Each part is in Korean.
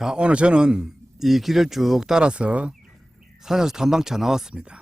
자, 오늘 저는 이 길을 쭉 따라서 산에서 단방차 나왔습니다.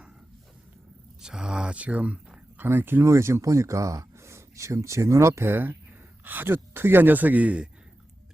자, 지금 가는 길목에 지금 보니까 지금 제 눈앞에 아주 특이한 녀석이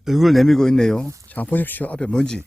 얼굴을 내밀고 있네요. 자, 보십시오. 앞에 뭔지.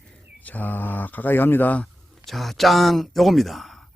자, 가까이 갑니다. 자, 짱! 요겁니다.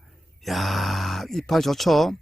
야 이빨 좋죠?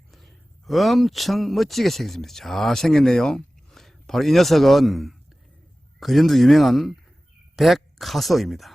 엄청 멋지게 생겼습니다. 잘 생겼네요. 바로 이 녀석은 그림도 유명한 백하소입니다.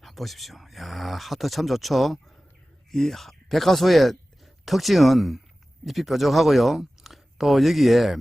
한번 보십시오. 야, 하트 참 좋죠? 이 하- 백하소의 특징은 잎이 뾰족하고요. 또 여기에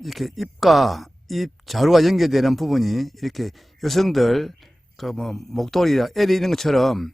이렇게 잎과 잎 자루가 연결되는 부분이 이렇게 여성들 그 뭐 목도리나 애리 이런 것처럼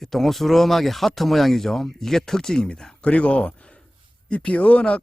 이 동호수름하게 하트 모양이죠. 이게 특징입니다. 그리고 잎이 워낙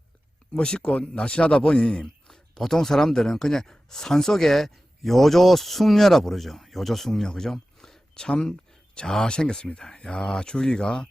멋있고 날씬하다 보니 보통 사람들은 그냥 산속에 요조 숙녀라 부르죠. 요조 숙녀, 그죠? 참 잘생겼습니다. 야, 줄기가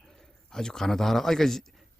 아주 가나다라. 아, 그러니까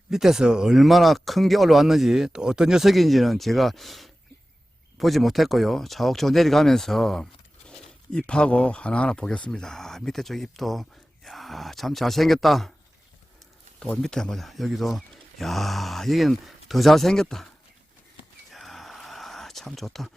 밑에서 얼마나 큰 게 올라왔는지 또 어떤 녀석인지는 제가 보지 못했고요. 차곡차곡 내려가면서 잎하고 하나하나 보겠습니다. 밑에 쪽 잎도, 야, 참 잘생겼다. 또 밑에 한번. 여기도, 야, 여기는 더 잘생겼다. 야, 참 좋다.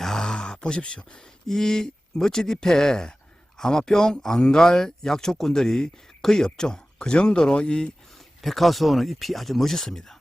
야, 보십시오. 이 멋진 잎에 아마 뿅 안 갈 약초꾼들이 거의 없죠. 그 정도로 이 백화수호는 잎이 아주 멋있습니다.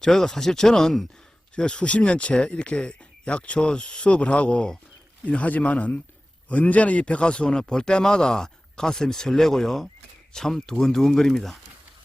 저희가 사실 저는 제가 수십 년째 이렇게 약초 수업을 하고 일 하지만은 언제나 이 백화수호는 볼 때마다 가슴이 설레고요. 참 두근두근거립니다.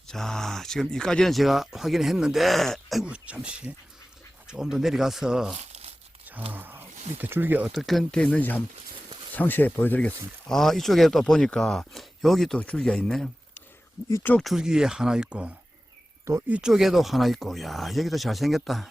자, 지금 이까지는 제가 확인했는데, 아이고, 잠시. 조금 더 내려가서, 자, 밑에 줄기가 어떻게 되어 있는지 한번 상세히 보여드리겠습니다. 아, 이쪽에 또 보니까 여기 또 줄기가 있네요. 이쪽 줄기에 하나 있고, 또 이쪽에도 하나 있고, 야, 여기도 잘생겼다.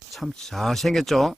참 잘생겼죠?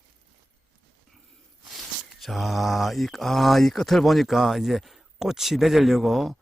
자, 이, 아, 이 끝을 보니까 이제 꽃이 맺으려고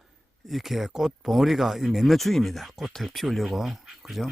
이렇게 꽃 봉오리가 맺는 중입니다. 꽃을 피우려고. 그죠?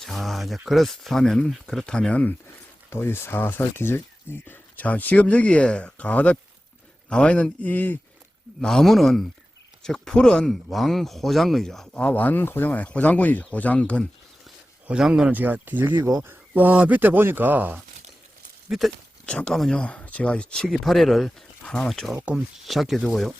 자, 이제 그렇다면, 그렇다면 또 이 사살 이- 자, 지금 여기에 가득 나와 있는 이 나무는 즉 풀은 왕호장근이죠. 아, 왕호장근 아니 호장근이죠. 호장근. 호장근을 제가 뒤적이고 와 밑에 보니까 밑에 잠깐만요. 제가 이 치기 파래를 하나만 조금 작게 두고요.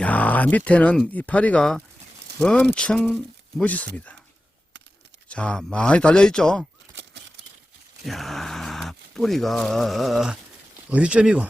야 밑에는 이 파리가 엄청 멋있습니다. 자 많이 달려 있죠. 야 뿌리가 어디쯤이고?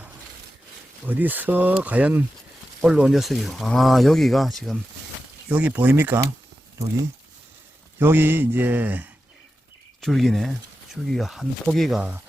어디서 과연 올라온 녀석이고? 아 여기가 지금 여기 보입니까? 여기? 여기 이제 줄기네. 줄기가 한 포기가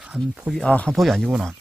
한 포기 아 한 포기 아니구나.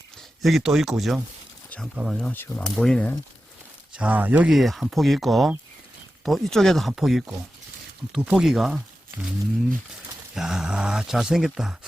여기 또 있고 그죠? 잠깐만요. 지금 안 보이네. 자 여기 한 포기 있고 또 이쪽에도 한 포기 있고 두 포기가 음 야 잘생겼다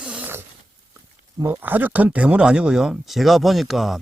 뭐 아주 큰 대물은 아니고요. 제가 보니까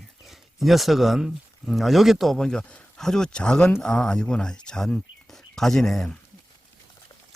이 녀석은 음, 아, 여기 또 보니까 아주 작은 아 아니구나. 잔 가지네.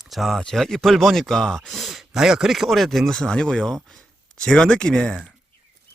자 제가 잎을 보니까 나이가 그렇게 오래된 것은 아니고요. 제가 느낌에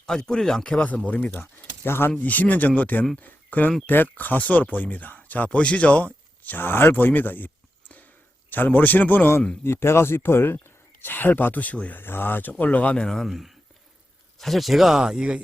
아직 뿌리를 안 캐봐서 모릅니다. 약 한 20년 정도 된 그런 백하수로 보입니다. 자 보이시죠? 잘 보입니다 잎. 잘 모르시는 분은 이 백하수 잎을 잘 봐두시고요. 야 좀 올라가면은 사실 제가 이거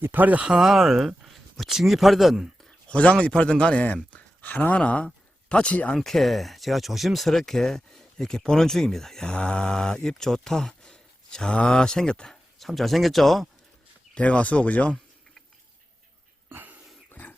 이파리 하나를 뭐 징 이파리든 호장은 이파리든 간에 하나하나 다치지 않게 제가 조심스럽게 이렇게 보는 중입니다. 야, 잎 좋다. 잘 생겼다. 참 잘 생겼죠? 대가수, 그죠?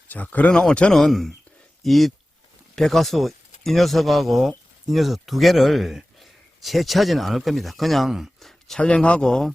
자, 그러나 오늘 저는 이 백가수 이 녀석하고 이 녀석 두 개를 채취하지는 않을 겁니다. 그냥 촬영하고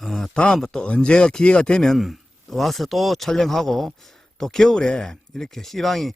어, 다음 또 언제가 기회가 되면 와서 또 촬영하고 또 겨울에 이렇게 씨방이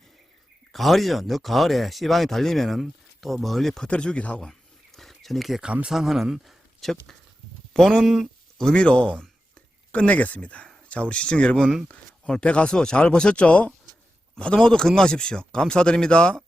가을이죠. 늦 가을에 씨방이 달리면은 또 멀리 퍼뜨려 주기도 하고 저는 이렇게 감상하는 즉 보는 의미로 끝내겠습니다. 자 우리 시청자 여러분 오늘 백가수 잘 보셨죠? 모두 모두 건강하십시오. 감사드립니다.